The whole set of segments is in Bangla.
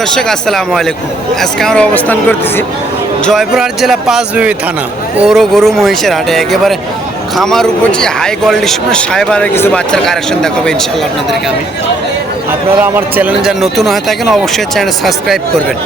দর্শক, আসসালামু আলাইকুম। আজকে আমরা অবস্থান করতেছি জয়পুরহাট জেলা পাঁচবিবি থানা, পৌর গরু মহিষের হাটে। একেবারে খামার উপর যে হাই কোয়ালিটির সময় সাহেবারের কিছু বাচ্চার কারেকশন দেখাবো ইনশাল্লাহ আপনাদেরকে আমি। আপনারা আমার চ্যানেলে যা নতুন হয়ে থাকেন, অবশ্যই চ্যানেল সাবস্ক্রাইব করবেন।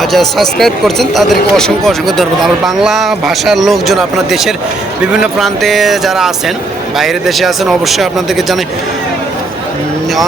আর যারা সাবস্ক্রাইব করছেন, তাদেরকে অসংখ্য অসংখ্য ধন্যবাদ। আমার বাংলা ভাষার লোকজন আপনার দেশের বিভিন্ন প্রান্তে যারা আছেন, বাইরের দেশে আছেন, অবশ্যই আপনাদেরকে জানাই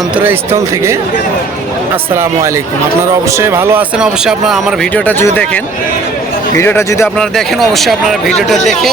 অন্তরস্থল থেকে আসসালামু আলাইকুম। আপনারা অবশ্যই ভালো আছেন অবশ্যই আপনারা আমার ভিডিওটা যদি দেখেন ভিডিওটা যদি আপনারা দেখেন, অবশ্যই আপনারা ভিডিওটা দেখে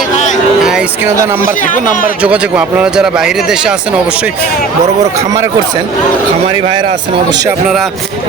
স্ক্রিনে দেওয়া নাম্বার থাকবে, নাম্বারে যোগাযোগ আপনারা যারা বাইরে দেশে আছেন, অবশ্যই বড় বড় খামারে করছেন, খামারি ভাইয়েরা আছেন, অবশ্যই আপনারা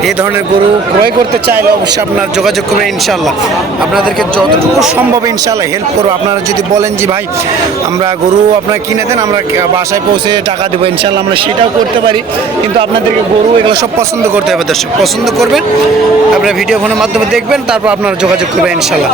এই ধরনের গরু ক্রয় করতে চাইলে অবশ্যই আপনারা যোগাযোগ করবেন ইনশাল্লাহ আপনাদেরকে যতটুকু সম্ভব ইনশাল্লাহ হেল্প করব। আপনারা যদি বলেন যে, ভাই, আমরা গরু আপনারা কিনে দেন, আমরা বাসায় পৌঁছে টাকা দেবো ইনশাল্লাহ আমরা সেটাও করতে পারি। কিন্তু আপনাদেরকে গরু এগুলো সব পছন্দ করতে হবে, দর্শক। পছন্দ করবেন, আপনারা ভিডিও ফোনের মাধ্যমে দেখবেন, তারপর আপনারা যোগাযোগ করবেন ইনশাল্লাহ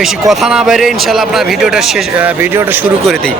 বেশি কথা না বাইরে ইনশাল্লাহ আপনার ভিডিওটা শেষ ভিডিওটা শুরু করে দিই।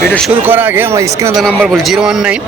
ভিডিও শুরু করার আগে আমার স্ক্রিনে নাম্বার বল জিরো ওয়ান নাইন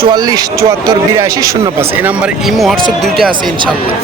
চুয়াল্লিশ চুয়াত্তর বিরাশি শূন্য পাঁচ। এই নাম্বারে ইমো, হোয়াটসঅ্যাপ দুইটা আছে ইনশাল্লাহ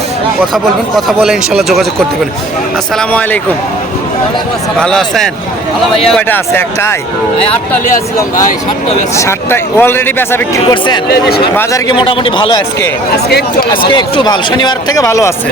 কথা বলবেন, কথা বলে ইনশাল্লাহ যোগাযোগ করতে পারেন। আসসালামু আলাইকুম। ভালো আছেন? কয়টা আছে? একটাই? ভাই আটটা লিয়ে আসছিলাম ভাই সাতটা বেশি ষাটটা অলরেডি বেচা বিক্রি করছেন? বাজার কি মোটামুটি ভালো আজকে? আজকে একটু আজকে একটু ভালো। শনিবার থেকে ভালো আছে।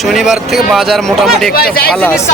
শনিবার থেকে বাজার মোটামুটি একটু ভালো আছে।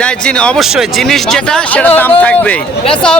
যাই জিনিস অবশ্যই জিনিস যেটা সেটা দাম থাকবেই। বেচা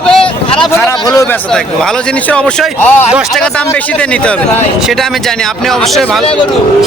খারাপ হলেও বেচা থাকবে। ভালো জিনিসের অবশ্যই হ্যাঁ, দশ টাকা দাম বেশিতে নিতে হবে। সেটা আমি জানি। আপনি অবশ্যই ভালো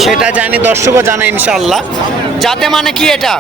সেটা জানি দর্শকও জানে ইনশাল্লাহ যাতে মানে কি এটা?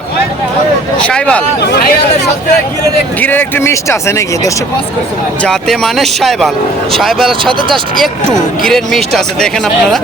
সাইবাল গিরের একটু মিষ্ট আছে নাকি? দর্শক যাতে মানে সাইবাল সাইবালের সাথে জাস্ট একটু গিরের মিষ্ট আছে, দেখেন আপনারা।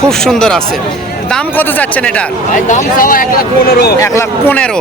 খুব সুন্দর আছে। দাম কত যাচ্ছেন এটা? দাম এক লাখ পনেরো। পনেরো।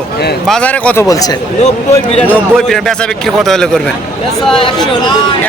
বাজারে কত বলছে? নব্বই পিরিয়ড বেচা বিক্রি কত হলে করবেন?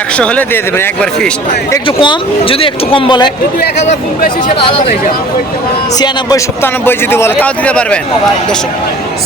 একশো হলে দিয়ে দেবেন। একবার ফিস একটু কম যদি একটু কম বলে। ছিয়ানব্বই সপ্তানব্বই যদি বলে তাও দিতে পারবেন?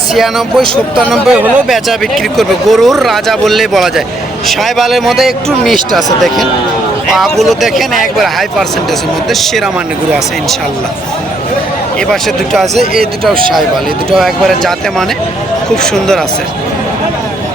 ছিয়ানব্বই সপ্তানব্বই হলেও বেচা বিক্রি করবে। গরুর রাজা বললেই বলা যায়। সাইবালের মধ্যে একটু মিষ্ট আছে দেখেন। পাগুলো দেখেন একবার হাই পার্সেন্টেজের মধ্যে সেরা মানে গরু আছে ইনশাল্লাহ এ পাশে দুটো আছে এই দুটাও সাইবাল এই দুটাও একবারে যাতে মানে খুব সুন্দর আছে।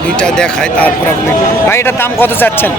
দুইটা দেখায় তারপর আপনি ভাই এটার দাম কত চাচ্ছেন?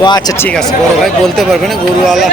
ও আচ্ছা ঠিক আছে বড় ভাই বলতে পারবে না গরুওয়ালা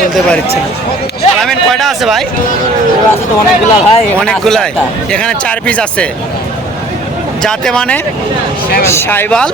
বলতে পারছে না। আলামিন কয়টা আছে ভাই? অনেকগুলা ভাই অনেকগুলাই। এখানে চার পিস আছে। যাতে মানে সাইবাল।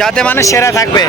যাতে মানে সেরা থাকবে।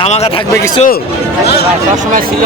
ধামাকা থাকবে কিছু? সবসময় ছিল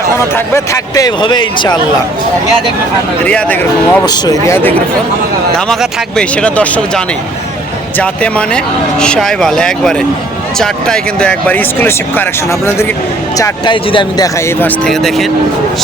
এখনও থাকবে, থাকতেই হবে ইনশাআল্লাহ। রিয়াদ এগ্রোফার্ম অবশ্যই রিয়াদ এগ্রোফার্ম ধামাকা থাকবে, সেটা দর্শক জানে। যাতে মানে সাইবাল একবারে। চারটায় কিন্তু একবার স্কলারশিপ কারেকশন আপনাদেরকে চারটায় যদি আমি দেখাই এই পাশ থেকে, দেখেন।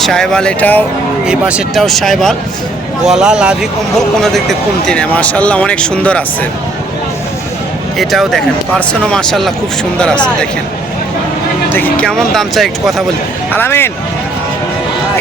সাহেবাল এটাও, এই পাশেরটাও সাইবাল গলা, লাভি, কম্বল, কোনো দিক থেকে কমতি নেই। মার্শাল্লাহ অনেক সুন্দর আছে। এটাও দেখেন, পার্সনও মার্শাল্লাহ খুব সুন্দর আছে, দেখেন। দেখি কেমন দাম চাই একটু কথা বলি। আলামিন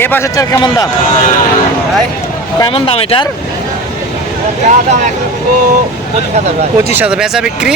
এ পাশেরটার কেমন দাম? কেমন দাম এটার? পঁচিশ হাজার, বেচা বিক্রি?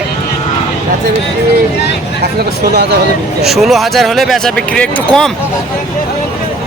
ষোলো হাজার হলে বেচা বিক্রি একটু কম।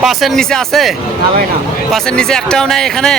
পাশের নিচে আছে? পাশের নিচে একটাও নাই এখানে,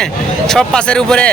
সব পাশের উপরে।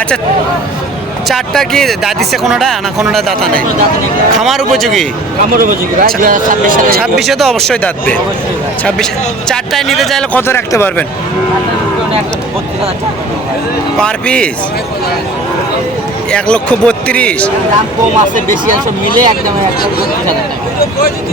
আচ্ছা চারটা কি দাদিছে কোনোটা না কোনোটা দাতা নেই। খামার উপযোগী? কামড় উপযোগী। ছাব্বিশ তো অবশ্যই দাঁতবে ছাব্বিশে চারটায় নিতে চাইলে কত রাখতে পারবেন। Per piece? এক লক্ষ বত্রিশ।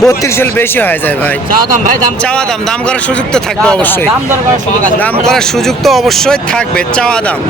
বত্রিশ হলে বেশি হয়ে যায় ভাই। চাওয়া দাম দাম করার সুযোগ তো থাকবে অবশ্যই। দাম করার সুযোগ তো অবশ্যই থাকবে চাওয়া দাম।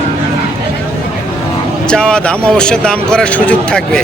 চাওয়া দাম, অবশ্যই দাম করার সুযোগ থাকবে।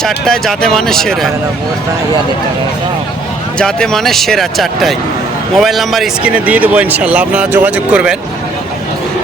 চারটায় যাতে মানে সেরা। যাতে মানে সেরা চারটায়। মোবাইল নাম্বার স্ক্রিনে দিয়ে দেবো ইনশাল্লাহ, আপনারা যোগাযোগ করবেন।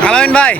আলামিন ভাই।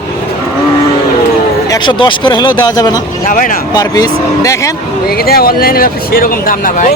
একশো দশ করে হলেও দেওয়া যাবে না। না ভাই না। পার পিস দেখেন এখানে অনলাইনে ব্যবসা সেরকম দাম না ভাই।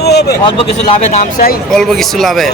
অল্প কিছু লাভে দাম চাই। অল্প কিছু লাভে।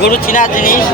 গরু চিনা জিনিস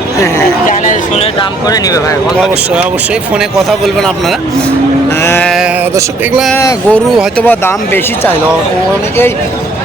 জানে শুনে দাম করে নিবে ভাই অবশ্যই অবশ্যই। ফোনে কথা বলবেন আপনারা। দর্শক এগুলা গরু হয়তো বা দাম বেশি চাইলো। অনেকেই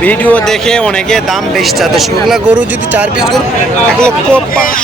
ভিডিও দেখে অনেকে দাম বেশি চায়। দর্শক এগুলা গরু যদি চার পিস গরু এক লক্ষ পাঁচ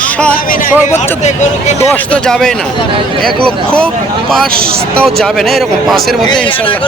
সর্বোচ্চ দশ তো যাবেই না। এক লক্ষ পাঁচ তাও যাবে না এরকম পাঁচের মধ্যে ইনশাল্লাহ।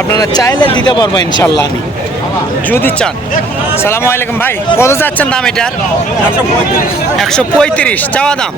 আপনারা চাইলে দিতে পারব ইনশাল্লাহ আমি। যদি চান। সালাম আলাইকুম ভাই কত চাচ্ছেন দাম এটার? একশো পঁয়ত্রিশ। চাওয়া দাম।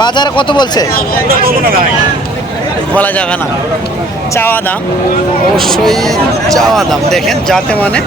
বাজারে কত বলছে? বলা যাবে না। চাওয়া দাম? অবশ্যই চাওয়া দাম। দেখেন যাতে মানে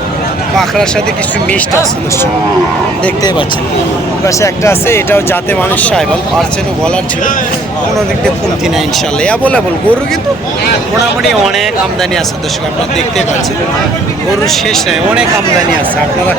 পাখড়ার সাথে কিছু মিষ্ট আছে। দর্শক দেখতেই পাচ্ছেন। পাশে একটা আছে, এটাও যাতে মানুষ সাহেবাল পারছেনও বলার ছিল। কোনো দিক দিয়ে কমতি নাই ইনশাল্লাহ ইয়া বলে বল গরু কিন্তু মোটামুটি অনেক আমদানি আছে, দর্শক, আপনারা দেখতেই পাচ্ছেন। গরুর শেষ নেই, অনেক আমদানি আছে। আপনারা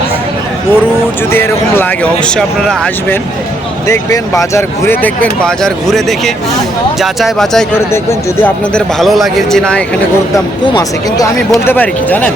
গরু যদি এরকম লাগে, অবশ্যই আপনারা আসবেন। দেখবেন, বাজার ঘুরে দেখবেন, বাজার ঘুরে দেখে যাচাই বাছাই করে দেখবেন, যদি আপনাদের ভালো লাগে যে না, এখানে গরুর দাম কম আছে। কিন্তু আমি বলতে পারি কি জানেন?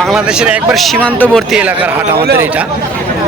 বাংলাদেশের একবার সীমান্তবর্তী এলাকার হাট আমাদের এটা।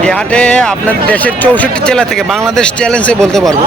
এই হাটে আপনার দেশের চৌষট্টি জেলা থেকে বাংলাদেশ চ্যালেঞ্জে বলতে পারব,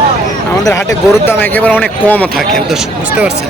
আমাদের হাটে গরুর দাম একেবারে অনেক কম থাকে, দর্শক, বুঝতে পারছেন?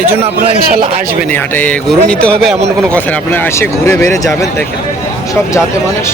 এই জন্য আপনারা ইনশাল্লাহ আসবেন এই হাটে। গরু নিতে হবে, এমন কোনো কথা না আপনারা আসে ঘুরে বেড়ে যাবেন, দেখেন। সব জাতে মানুষ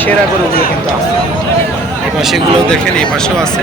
সেরা গরুগুলো কিন্তু আছে। এই পাশেগুলো দেখেন, এই পাশেও আছে।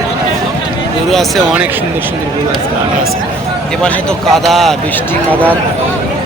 গরু আছে, অনেক সুন্দর সুন্দর গরু আছে কাদা আছে। এ পাশে তো কাদা, বৃষ্টি, কাদা।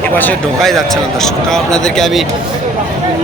এ পাশে ঢোকাই যাচ্ছে না, দর্শক। তাও আপনাদেরকে আমি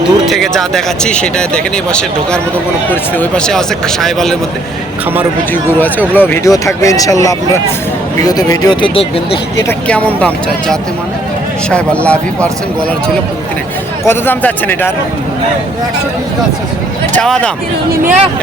দূর থেকে যা দেখাচ্ছি সেটা দেখেন, এই পাশে ঢোকার মতো কোনো পরিস্থিতি ওই পাশে আছে সাহেবালের মধ্যে খামার উপযোগী গরু আছে। ওগুলো ভিডিও থাকবে ইনশাল্লাহ আপনারা বিগত ভিডিওতে দেখবেন। দেখি এটা কেমন দাম চায়, যাতে মানে সাহেবাল লাভই পার্সেন্ট গলার ছিল নেই। কত দাম চাচ্ছেন এটার? চাওয়া দাম?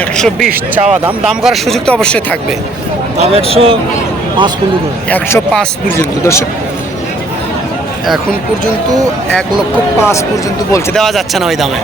একশো বিশ চাওয়া দাম। দাম করার সুযোগ তো অবশ্যই থাকবে। দাম একশো পাঁচ পনেরো একশো পাঁচ পর্যন্ত। দর্শক এখন পর্যন্ত এক লক্ষ পাঁচ পর্যন্ত বলছে। দেওয়া যাচ্ছে না ওই দামে।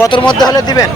কতর মধ্যে হলে দিবেন?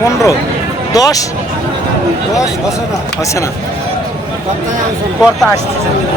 পনেরো। দশ? দশ বছর না। হচ্ছে না। কর্তা আসতেছে দিতে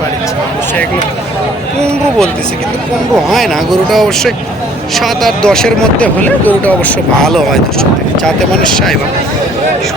পারছি অবশ্যই লক্ষ পনেরো বলতেছে, কিন্তু পনেরো হয় না। গরুটা অবশ্যই সাত আট দশের মধ্যে হলে গরুটা অবশ্য ভালো হয় দর্শক থেকে যাতে মানুষ সাইবা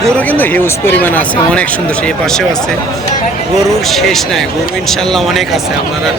গরু কিন্তু হিউজ পরিমাণ আছে, অনেক সুন্দর, সেই পাশেও আছে। গরুর শেষ নাই। গরু ইনশাল্লাহ অনেক আছে। আপনারা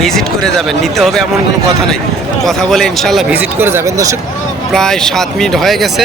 ভিজিট করে যাবেন। নিতে হবে এমন কোনো কথা নাই। কথা বলে ইনশাল্লাহ ভিজিট করে যাবেন। দর্শক, প্রায় সাত মিনিট হয়ে গেছে।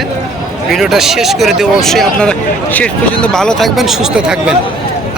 ভিডিওটা শেষ করে দেবো। অবশ্যই আপনারা শেষ পর্যন্ত ভালো থাকবেন, সুস্থ থাকবেন।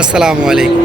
আসসালামু আলাইকুম।